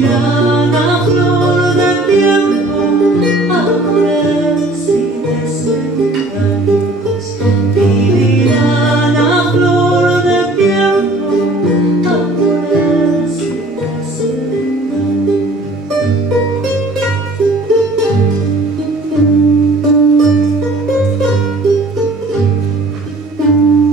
Yeah.